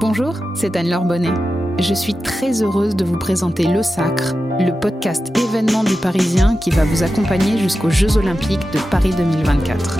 Bonjour, c'est Anne-Laure Bonnet. Je suis très heureuse de vous présenter Le Sacre, le podcast événement du Parisien qui va vous accompagner jusqu'aux Jeux Olympiques de Paris 2024.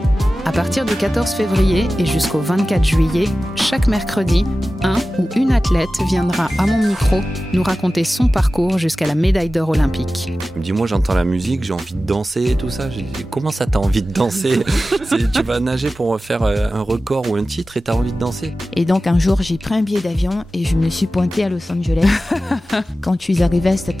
À partir du 14 février et jusqu'au 24 juillet, chaque mercredi, un ou une athlète viendra à mon micro nous raconter son parcours jusqu'à la médaille d'or olympique. Il me dit, moi j'entends la musique, j'ai envie de danser et tout ça. J'ai dit, comment ça t'as envie de danser? Tu vas nager pour faire euh, un record ou un titre et t'as envie de danser Et donc un jour j'ai pris un billet d'avion et je me suis pointée à Los Angeles. Quand je suis arrivée à cet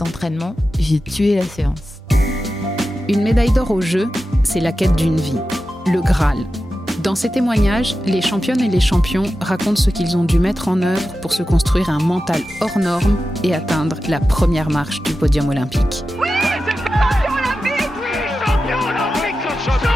entraînement, j'ai tué la séance. Une médaille d'or au jeu, c'est la quête d'une vie le Graal. Dans ces témoignages, les championnes et les champions racontent ce qu'ils ont dû mettre en œuvre pour se construire un mental hors norme et atteindre la première marche du podium olympique. Oui, c'est champion olympique Oui, champion olympique Champion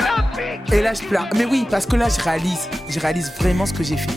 olympique Et là, je pleure. Mais oui, parce que là, je réalise. Je réalise vraiment ce que j'ai fait.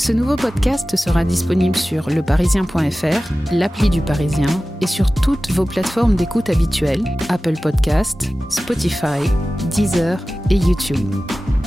Ce nouveau podcast sera disponible sur leparisien.fr, l'appli du Parisien et sur toutes vos plateformes d'écoute habituelles, Apple Podcast, Spotify, Deezer et YouTube.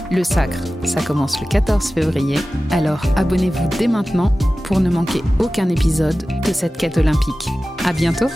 Le Sacre, ça commence le 14 février, alors abonnez-vous dès maintenant pour ne manquer aucun épisode de cette quête olympique. À bientôt!